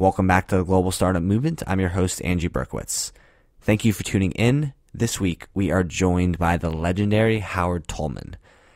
Welcome back to the Global Startup Movement. I'm your host, Andrew Berkowitz. Thank you for tuning in. This week, we are joined by the legendary Howard Tullman.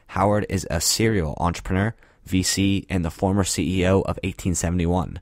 Howard is a serial entrepreneur, VC, and the former CEO of 1871.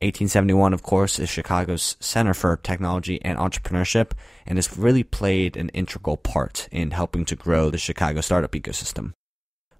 1871, of course, is Chicago's Center for Technology and Entrepreneurship and has really played an integral part in helping to grow the Chicago startup ecosystem.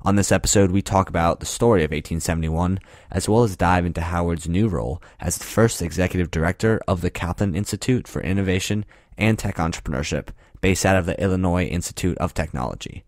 On this episode, we talk about the story of 1871, as well as dive into Howard's new role as the first executive director of the Kaplan Institute for Innovation and Tech Entrepreneurship, based out of the Illinois Institute of Technology.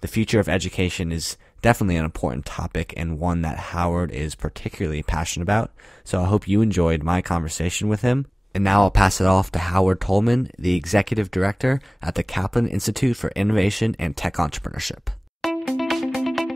The future of education is definitely an important topic and one that Howard is particularly passionate about. So I hope you enjoyed my conversation with him. And now I'll pass it off to Howard Tullman, the Executive Director at the Kaplan Institute for Innovation and Tech Entrepreneurship.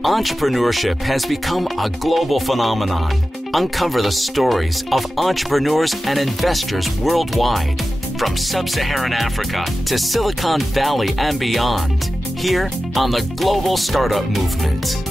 Entrepreneurship has become a global phenomenon. Uncover the stories of entrepreneurs and investors worldwide, from sub Saharan Africa to Silicon Valley and beyond here on the Global Startup Movement.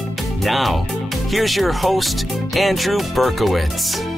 Now, here's your host, Andrew Berkowitz.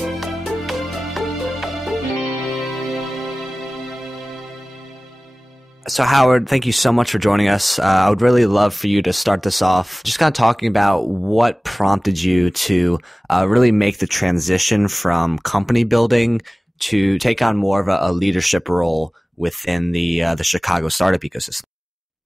So, Howard, thank you so much for joining us. Uh, I would really love for you to start this off just kind of talking about what prompted you to uh, really make the transition from company building to take on more of a, a leadership role within the uh, the Chicago startup ecosystem.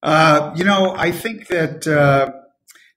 Uh, you know, I think that uh,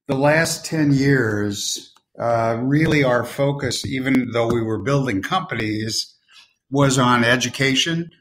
the last 10 years, uh, really our focus, even though we were building companies, was on education.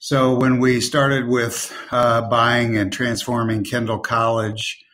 So when we started with uh, buying and transforming Kendall College,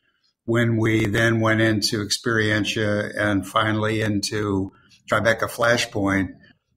when we then went into Experientia and finally into Tribeca Flashpoint,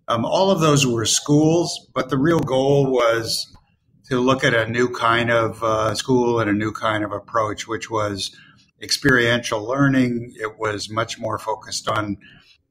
um, all of those were schools, but the real goal was to look at a new kind of uh, school and a new kind of approach, which was experiential learning. It was much more focused on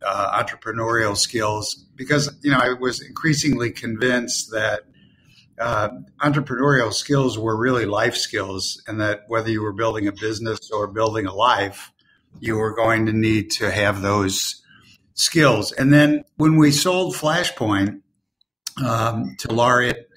uh, entrepreneurial skills because you know I was increasingly convinced that uh, entrepreneurial skills were really life skills, and that whether you were building a business or building a life, you were going to need to have those skills. And then when we sold Flashpoint um, to Laureate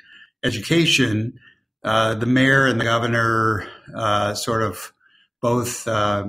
education, uh, the mayor and the governor uh, sort of both, uh,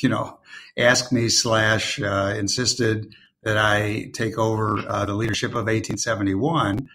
you know, asked me slash uh, insisted that I take over uh, the leadership of 1871.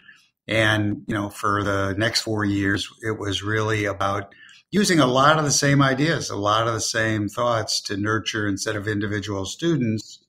And, you know, for the next four years, it was really about using a lot of the same ideas, a lot of the same thoughts to nurture instead of individual students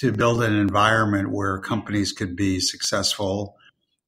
to build an environment where companies could be successful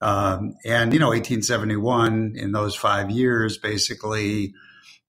um, and you know, 1871 in those five years basically,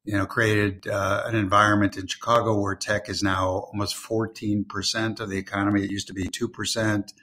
you know, created uh, an environment in Chicago where tech is now almost 14% of the economy. It used to be 2%.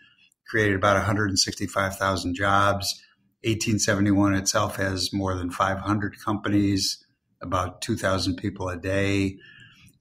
Created about 165,000 jobs. 1871 itself has more than 500 companies, about 2,000 people a day,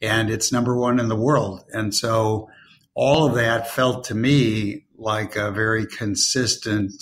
and it's number one in the world. And so all of that felt to me like a very consistent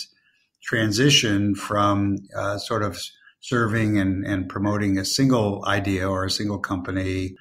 transition from uh, sort of serving and, and promoting a single idea or a single company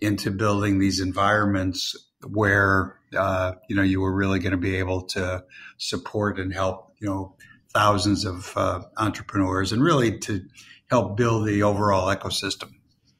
into building these environments where uh, you know you were really going to be able to support and help you know thousands of uh, entrepreneurs and really to help build the overall ecosystem.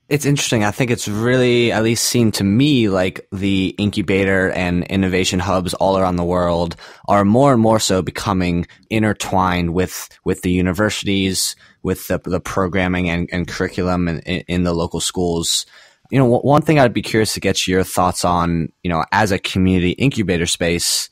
It's interesting. I think it's really, at least seen to me, like the incubator and innovation hubs all around the world are more and more so becoming intertwined with, with the universities, with the, the programming and, and curriculum in, in the local schools. You know, one thing I'd be curious to get your thoughts on, you know, as a community incubator space,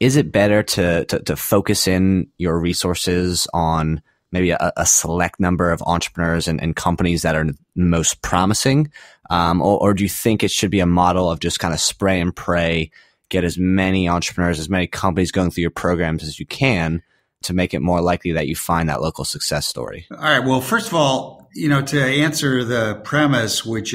is it better to, to, to focus in your resources on maybe a, a select number of entrepreneurs and, and, companies that are most promising? Um, or, or, do you think it should be a model of just kind of spray and pray, get as many entrepreneurs, as many companies going through your programs as you can to make it more likely that you find that local success story? All right. Well, first of all, you know, to answer the premise, which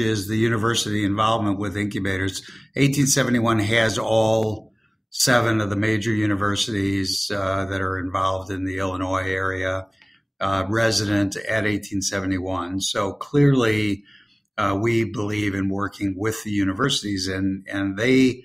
is the university involvement with incubators, 1871 has all seven of the major universities uh, that are involved in the Illinois area uh, resident at 1871. So clearly, uh, we believe in working with the universities, and and they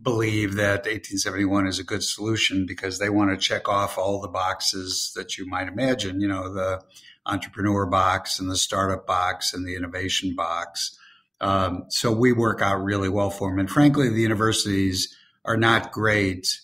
believe that 1871 is a good solution because they want to check off all the boxes that you might imagine, you know, the entrepreneur box and the startup box and the innovation box. Um, so we work out really well for them. And frankly, the universities are not great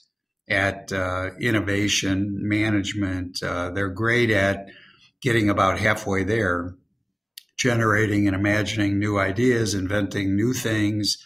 at uh, innovation management. Uh, they're great at getting about halfway there, generating and imagining new ideas, inventing new things.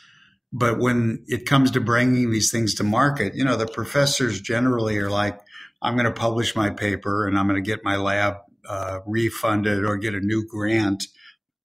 But when it comes to bringing these things to market, you know, the professors generally are like, I'm going to publish my paper and I'm going to get my lab uh, refunded or get a new grant.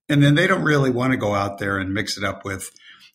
And then they don't really want to go out there and mix it up with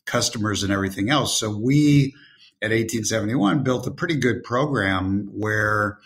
customers and everything else. So we at 1871 built a pretty good program where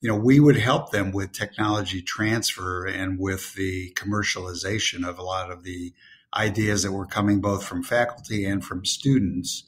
you know we would help them with technology transfer and with the commercialization of a lot of the ideas that were coming both from faculty and from students.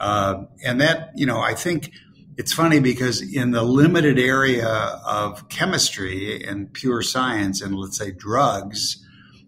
Uh, and that you know i think it's funny because in the limited area of chemistry and pure science and let's say drugs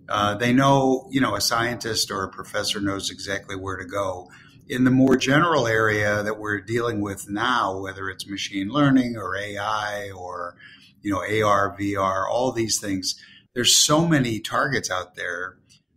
uh, they know you know a scientist or a professor knows exactly where to go in the more general area that we're dealing with now, whether it's machine learning or AI or you know AR, VR, all these things, there's so many targets out there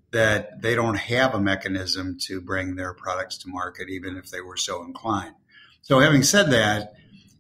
that they don't have a mechanism to bring their products to market, even if they were so inclined. So, having said that,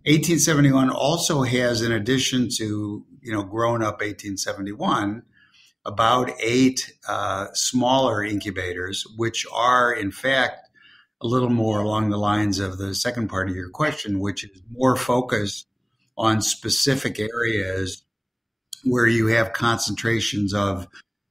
1871 also has, in addition to you know grown up 1871, about eight uh, smaller incubators, which are in fact a little more along the lines of the second part of your question, which is more focused on specific areas where you have concentrations of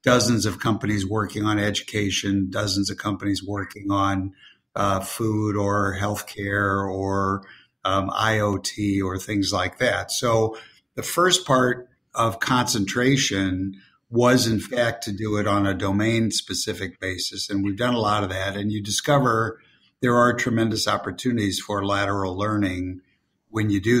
dozens of companies working on education, dozens of companies working on uh, food or healthcare or um, IoT or things like that. So the first part of concentration was in fact to do it on a domain specific basis. And we've done a lot of that. And you discover there are tremendous opportunities for lateral learning when you do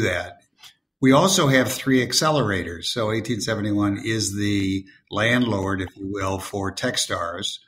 that. We also have three accelerators. So 1871 is the landlord, if you will, for Techstars.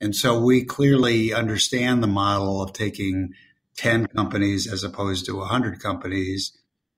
And so we clearly understand the model of taking 10 companies as opposed to 100 companies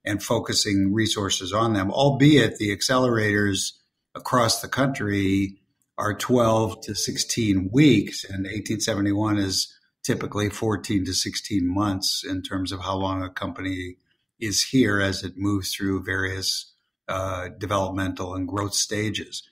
and focusing resources on them, albeit the accelerators across the country are 12 to 16 weeks, and 1871 is typically 14 to 16 months in terms of how long a company is here as it moves through various uh, developmental and growth stages.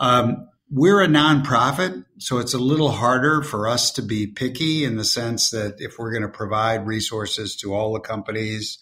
Um, we're a nonprofit, so it's a little harder for us to be picky in the sense that if we're going to provide resources to all the companies,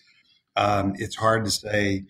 um, it's hard to say,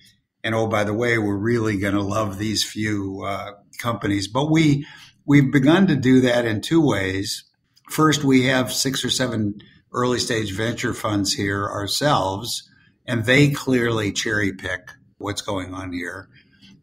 and oh, by the way, we're really going to love these few uh, companies. But we we've begun to do that in two ways. First, we have six or seven early stage venture funds here ourselves, and they clearly cherry pick what's going on here.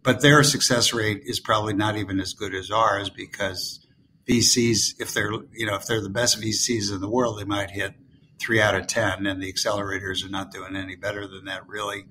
But their success rate is probably not even as good as ours because VCs, if they're you know if they're the best VCs in the world, they might hit three out of ten, and the accelerators are not doing any better than that, really.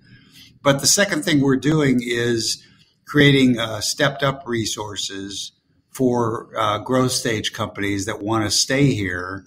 But the second thing we're doing is creating uh, stepped up resources for uh, growth stage companies that want to stay here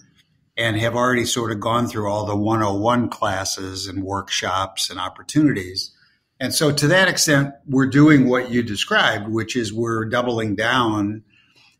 and have already sort of gone through all the 101 classes and workshops and opportunities. And so, to that extent, we're doing what you described, which is we're doubling down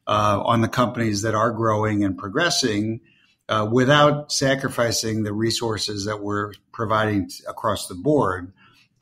uh, on the companies that are growing and progressing uh, without sacrificing the resources that we're providing across the board.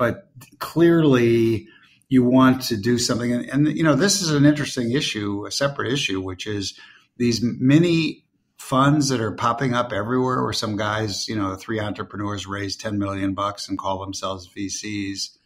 But clearly, you want to do something. And, and, you know, this is an interesting issue, a separate issue, which is these many funds that are popping up everywhere where some guys, you know, three entrepreneurs raise 10 million bucks and call themselves VCs.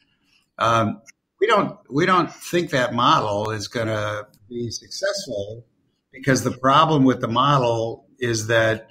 Um, we don't we don't think that model is going to be successful because the problem with the model is that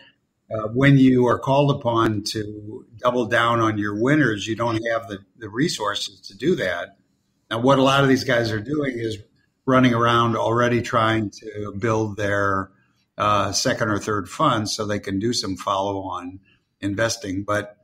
uh, when you are called upon to double down on your winners, you don't have the, the resources to do that. Now, what a lot of these guys are doing is running around already trying to build their uh, second or third funds so they can do some follow-on investing. But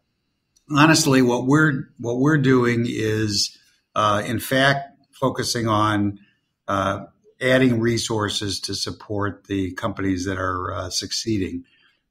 honestly, what we're what we're doing is, uh, in fact, focusing on uh, adding resources to support the companies that are uh, succeeding.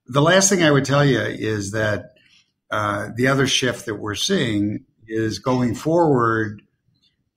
The last thing I would tell you is that uh, the other shift that we're seeing is going forward.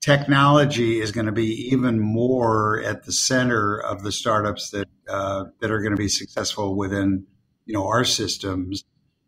Technology is going to be even more at the center of the startups that uh, that are going to be successful within you know our systems,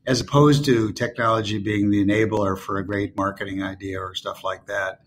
as opposed to technology being the enabler for a great marketing idea or stuff like that.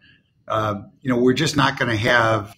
Uh, you know, we're just not going to have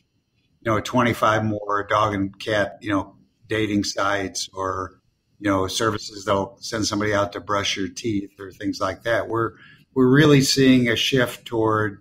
you know 25 more dog and cat you know dating sites or you know services they'll send somebody out to brush your teeth or things like that. We're we're really seeing a shift toward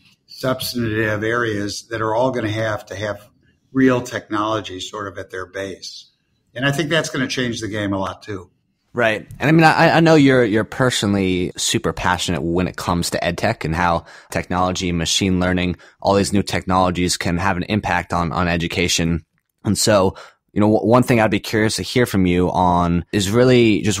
substantive areas that are all going to have to have real technology sort of at their base. And I think that's going to change the game a lot too. Right. And I mean, I, I know you're, you're personally super passionate when it comes to edtech and how technology, machine learning, all these new technologies can have an impact on, on education. And so, you know, one thing I'd be curious to hear from you on is really just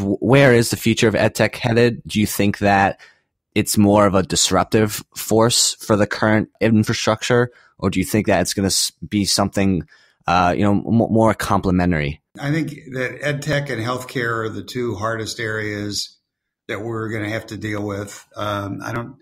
where is the future of edtech headed? Do you think that it's more of a disruptive force for the current infrastructure, or do you think that it's going to be something, uh, you know, more complementary? I think that ed tech and healthcare are the two hardest areas that we're going to have to deal with. Um, I don't,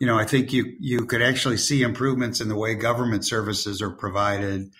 you know, I think you you could actually see improvements in the way government services are provided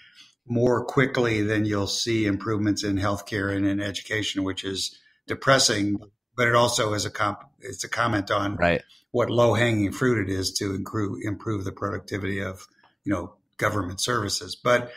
more quickly than you'll see improvements in healthcare and in education, which is depressing but it also is a comp, it's a comment on right. what low hanging fruit it is to improve, improve the productivity of, you know, government services. But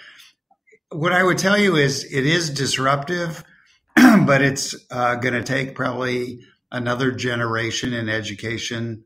what I would tell you is it is disruptive, but it's uh, going to take probably another generation in education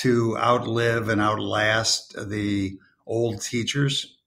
to outlive and outlast the old teachers.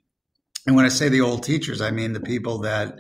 And when I say the old teachers, I mean the people that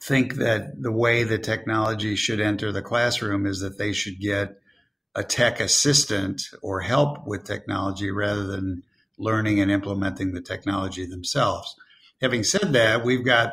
think that the way the technology should enter the classroom is that they should get a tech assistant or help with technology rather than learning and implementing the technology themselves. Having said that, we've got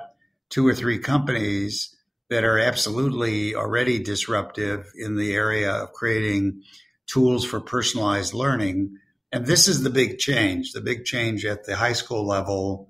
two or three companies that are absolutely already disruptive in the area of creating tools for personalized learning. And this is the big change. The big change at the high school level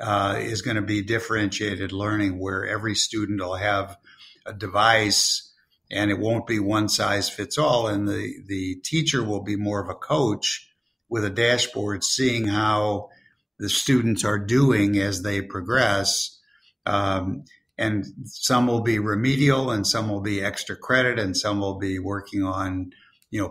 uh, is going to be differentiated learning where every student will have a device and it won't be one size fits all. And the, the teacher will be more of a coach with a dashboard seeing how the students are doing as they progress. Um, and some will be remedial and some will be extra credit and some will be working on, you know,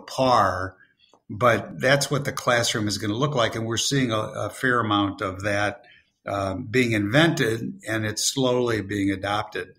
par. But that's what the classroom is going to look like. And we're seeing a, a fair amount of that um, being invented and it's slowly being adopted.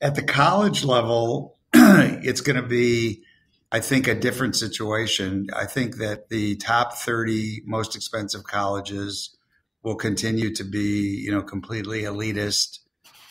At the college level, it's going to be, I think, a different situation. I think that the top 30 most expensive colleges will continue to be, you know, completely elitist.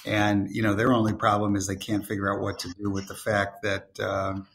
And, you know, their only problem is they can't figure out what to do with the fact that, um,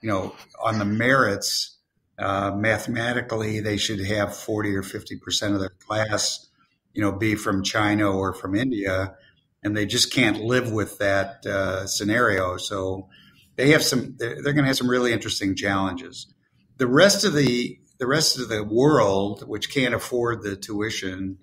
you know, on the merits, uh, mathematically, they should have 40 or 50% of their class you know, be from China or from India, and they just can't live with that uh, scenario. So they have some. They're, going to have some really interesting challenges. The rest of the the rest of the world, which can't afford the tuition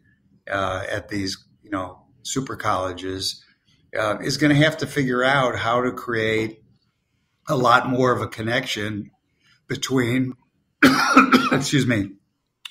uh, at these, you know, super colleges, uh, is going to have to figure out how to create a lot more of a connection between, excuse me,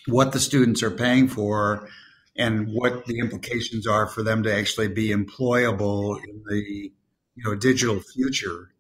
what the students are paying for and what the implications are for them to actually be employable in the you know digital future.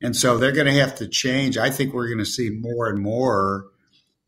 And so they're going to have to change. I think we're going to see more and more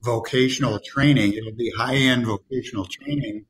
vocational training. It'll be high end vocational training,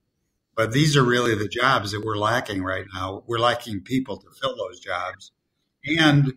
but these are really the jobs that we're lacking right now. We're lacking people to fill those jobs. And,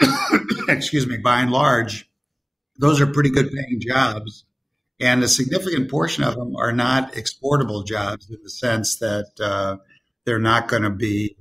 excuse me, by and large, those are pretty good paying jobs and a significant portion of them are not exportable jobs in the sense that uh, they're not going to be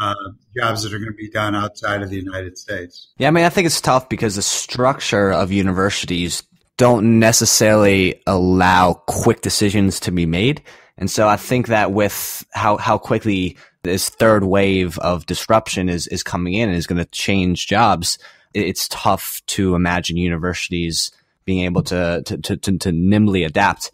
uh, jobs that are going to be done outside of the United States. Yeah, I mean, I think it's tough because the structure of universities don't necessarily allow quick decisions to be made. And so I think that with how, how quickly this third wave of disruption is, is coming in and is going to change jobs, it's tough to imagine universities being able to to, to, to, to nimbly adapt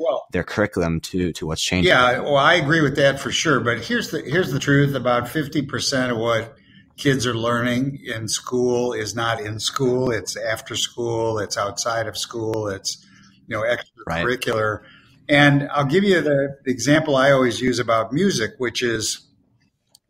well, their curriculum to to what's changing. Yeah, well, I agree with that for sure. But here's the here's the truth: about fifty percent of what kids are learning in school is not in school. It's after school. It's outside of school. It's, you know, extracurricular. Right. And I'll give you the example I always use about music, which is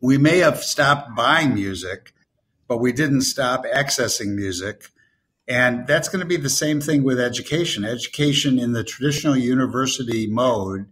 we may have stopped buying music, but we didn't stop accessing music. And that's going to be the same thing with education. Education in the traditional university mode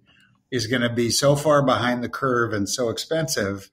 is going to be so far behind the curve and so expensive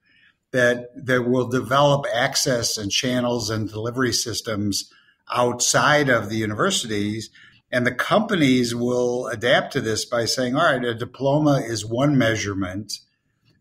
that that will develop access and channels and delivery systems outside of the universities and the companies will adapt to this by saying all right a diploma is one measurement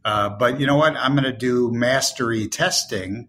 uh, but you know what i'm going to do mastery testing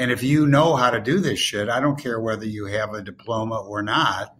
and if you know how to do this shit i don't care whether you have a diploma or not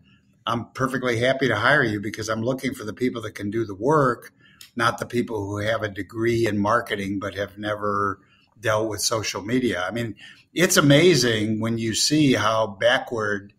i'm perfectly happy to hire you because i'm looking for the people that can do the work not the people who have a degree in marketing but have never dealt with social media. I mean, it's amazing when you see how backward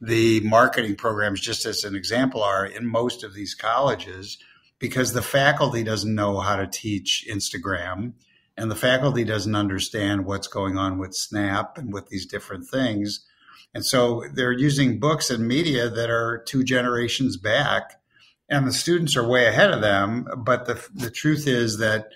the marketing programs, just as an example, are in most of these colleges because the faculty doesn't know how to teach Instagram and the faculty doesn't understand what's going on with Snap and with these different things. And so they're using books and media that are two generations back, and the students are way ahead of them. But the, the truth is that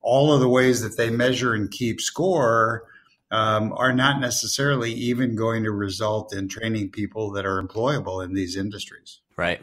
all of the ways that they measure and keep score um, are not necessarily even going to result in training people that are employable in these industries. Right.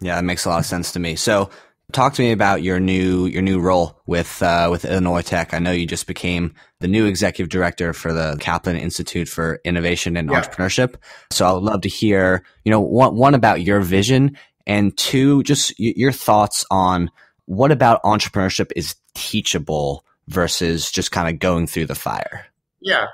Yeah, that makes a lot of sense to me. So, talk to me about your new your new role with uh, with Illinois Tech. I know you just became the new executive director for the Kaplan Institute for Innovation and yeah. Entrepreneurship. So, I would love to hear, you know, one, one about your vision, and two, just your thoughts on what about entrepreneurship is teachable versus just kind of going through the fire? Yeah.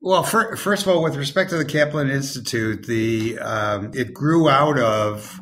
Well, for, first of all, with respect to the Kaplan Institute, the um, it grew out of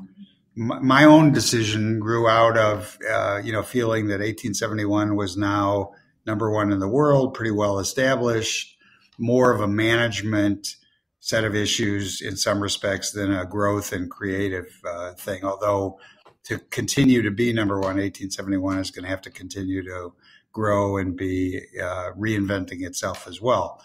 my own decision grew out of uh, you know feeling that 1871 was now number one in the world, pretty well established, more of a management set of issues in some respects than a growth and creative uh, thing. Although to continue to be number one, 1871 is going to have to continue to grow and be uh, reinventing itself as well.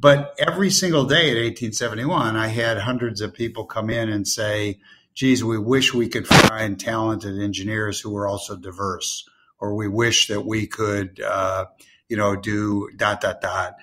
But every single day at 1871, I had hundreds of people come in and say, geez, we wish we could find talented engineers who were also diverse, or we wish that we could, uh, you know, do dot, dot, dot.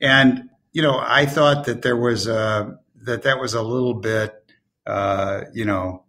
And, you know, I thought that there was a, that that was a little bit, uh, you know,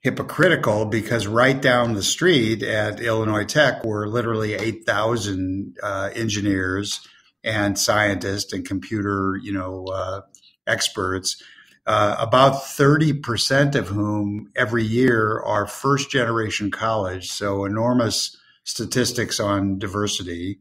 hypocritical because right down the street at Illinois Tech were literally 8,000 uh, engineers and scientists and computer, you know, uh, experts. Uh, about 30% of whom every year are first generation college. So enormous statistics on diversity.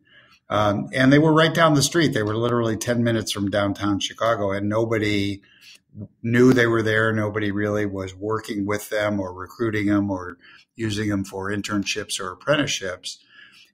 Um, and they were right down the street. They were literally 10 minutes from downtown Chicago, and nobody knew they were there. Nobody really was working with them or recruiting them or using them for internships or apprenticeships.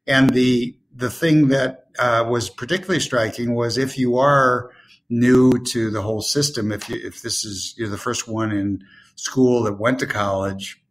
And the the thing that uh, was particularly striking was if you are new to the whole system, if you, if this is you're the first one in school that went to college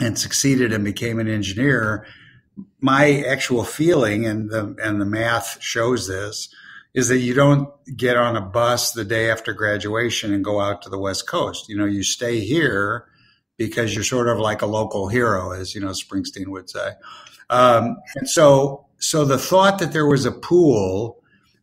and succeeded and became an engineer, my actual feeling and the and the math shows this is that you don't get on a bus the day after graduation and go out to the West Coast. You know, you stay here because you're sort of like a local hero, as you know Springsteen would say. Um, and so, so the thought that there was a pool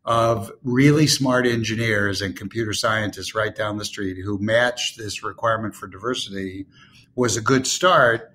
of really smart engineers and computer scientists right down the street who matched this requirement for diversity was a good start.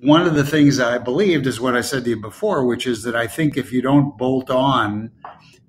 One of the things I believed is what I said to you before, which is that I think if you don't bolt on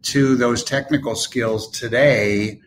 to those technical skills today,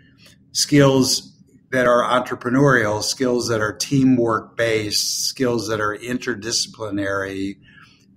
skills that are entrepreneurial, skills that are teamwork based, skills that are interdisciplinary,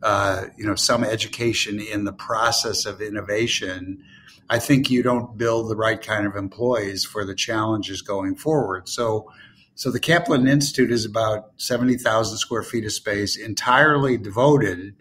uh, you know, some education in the process of innovation. I think you don't build the right kind of employees for the challenges going forward. So, so the Kaplan Institute is about 70,000 square feet of space entirely devoted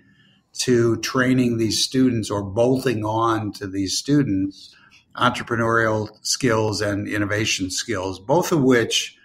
to training these students or bolting on to these students entrepreneurial skills and innovation skills, both of which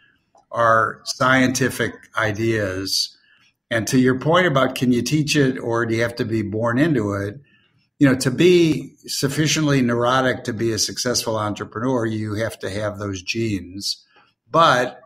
are scientific ideas. And to your point about can you teach it or do you have to be born into it? You know, to be sufficiently neurotic to be a successful entrepreneur, you have to have those genes. But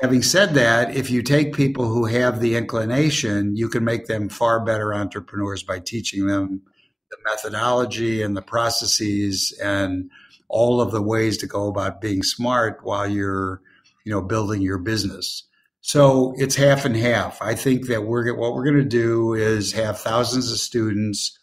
having said that, if you take people who have the inclination, you can make them far better entrepreneurs by teaching them the methodology and the processes and all of the ways to go about being smart while you're, you know, building your business. So it's half and half. I think that we're what we're going to do is have thousands of students.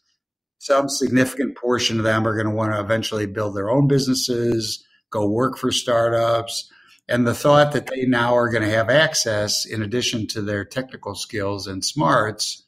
Some significant portion of them are going to want to eventually build their own businesses, go work for startups, and the thought that they now are going to have access, in addition to their technical skills and smarts,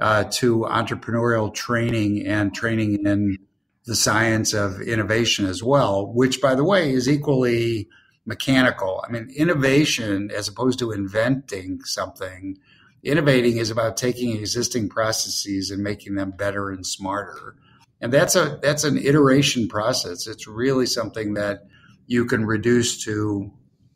uh, to entrepreneurial training and training in the science of innovation as well, which, by the way, is equally mechanical. I mean, innovation, as opposed to inventing something, innovating is about taking existing processes and making them better and smarter. And that's a that's an iteration process. It's really something that you can reduce to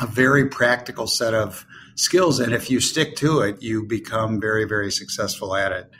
a very practical set of skills. And if you stick to it, you become very, very successful at it.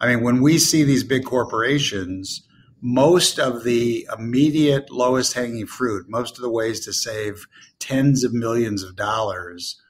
I mean, when we see these big corporations, most of the immediate lowest hanging fruit, most of the ways to save tens of millions of dollars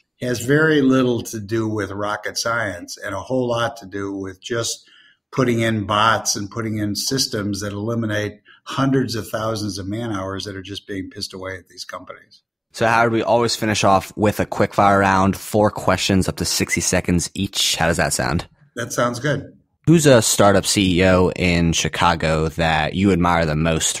has very little to do with rocket science and a whole lot to do with just putting in bots and putting in systems that eliminate hundreds of thousands of man hours that are just being pissed away at these companies. So, Howard, we always finish off with a quick fire round, four questions up to 60 seconds each. How does that sound? That sounds good. Who's a startup CEO in Chicago that you admire the most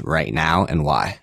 right now and why?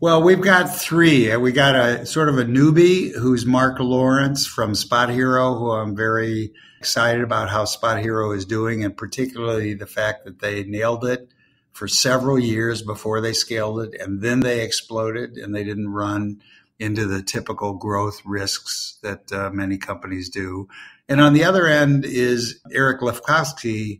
Well, we've got three. We got a sort of a newbie who's Mark Lawrence from Spot Hero, who I'm very excited about how Spot Hero is doing, and particularly the fact that they nailed it for several years before they scaled it, and then they exploded and they didn't run into the typical growth risks that uh, many companies do. And on the other end is Eric Lefkofsky,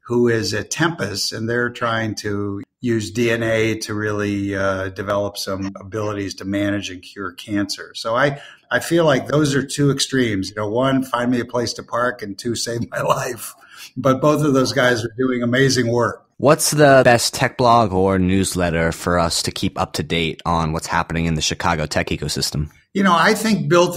who is at Tempus, and they're trying to use DNA to really uh, develop some abilities to manage and cure cancer. So I, I feel like those are two extremes. You know, one, find me a place to park, and two, save my life. But both of those guys are doing amazing work. What's the best tech blog or newsletter for us to keep up to date on what's happening in the Chicago tech ecosystem? You know, I think Built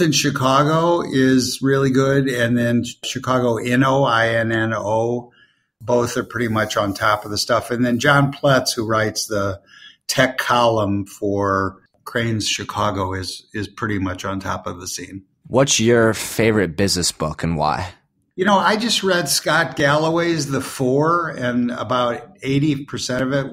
in Chicago is really good. And then Chicago Inno, I-N-N-O, both are pretty much on top of the stuff. And then John Pletz, who writes the tech column for Crain's Chicago, is, is pretty much on top of the scene. What's your favorite business book and why? You know, I just read Scott Galloway's The Four, and about 80% of it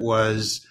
was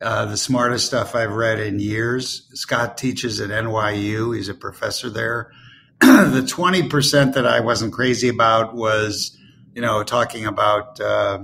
uh, the smartest stuff I've read in years. Scott teaches at NYU, he's a professor there. the 20% that I wasn't crazy about was, you know, talking about uh,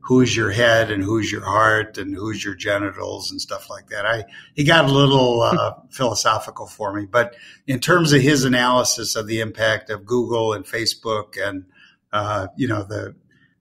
who's your head and who's your heart and who's your genitals and stuff like that. I he got a little uh, philosophical for me, but in terms of his analysis of the impact of Google and Facebook and uh, you know the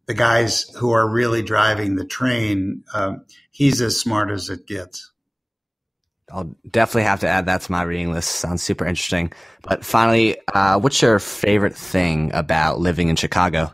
the guys who are really driving the train, um, he's as smart as it gets. I'll definitely have to add that to my reading list. Sounds super interesting. But finally, uh, what's your favorite thing about living in Chicago?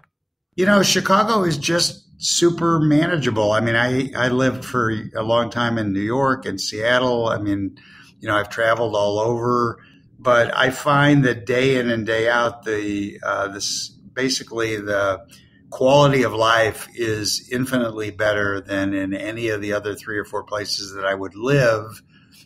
You know, Chicago is just super manageable. I mean, I, I lived for a long time in New York and Seattle. I mean, you know, I've traveled all over, but I find that day in and day out, the, uh, this basically the, quality of life is infinitely better than in any of the other three or four places that I would live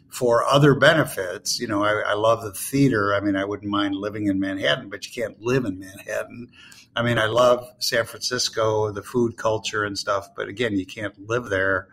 for other benefits. You know, I, I, love the theater. I mean, I wouldn't mind living in Manhattan, but you can't live in Manhattan. I mean, I love San Francisco, the food culture and stuff, but again, you can't live there.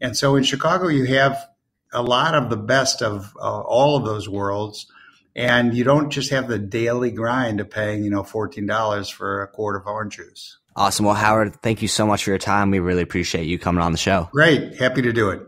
And so in Chicago, you have a lot of the best of uh, all of those worlds. And you don't just have the daily grind of paying, you know, $14 for a quart of orange juice. Awesome. Well, Howard, thank you so much for your time. We really appreciate you coming on the show. Great. Happy to do it.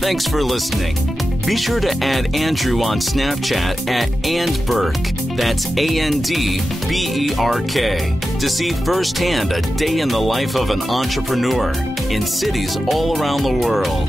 Thanks for listening. Be sure to add Andrew on Snapchat at andberk. That's A N D B E R K to see firsthand a day in the life of an entrepreneur in cities all around the world.